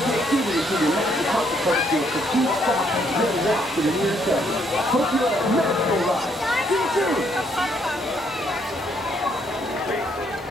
Stay you to the American Heart Department for two stops and watch for the nearest.